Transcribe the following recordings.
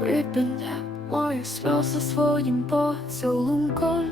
Припиня мої сльози своїм поцілунком.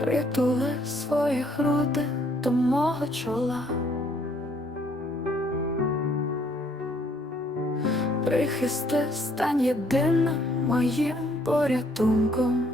Притули свої груди до мого чола. Прихисти стань єдиним моїм порятунком.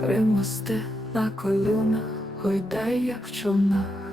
Примости на колінах, гойдай, як в човнах.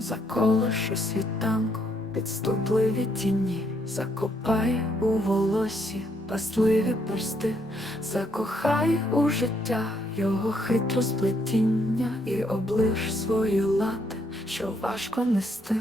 Заколиш у світанку підступливі тіні, закопай у волосі пастливі персти, закохай у життя його хитро сплетіння і облиш свої лати, що важко нести.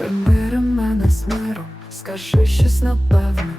Примири мене з миром, скажи щось напевне,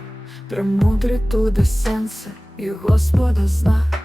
премудрі туди сенси і Господа знак.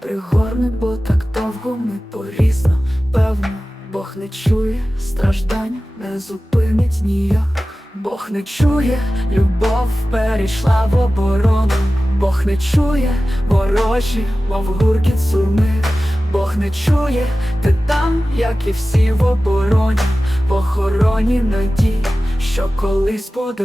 Пригорни, бо так довго ми порізно, певно, Бог не чує страждань, не зупинить ніяк. Бог не чує, любов перейшла в оборону. Бог не чує ворожі, мов гуркіт сурми. Бог не чує, ти там, як і всі в обороні, похороні надій, що колись буде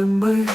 мир.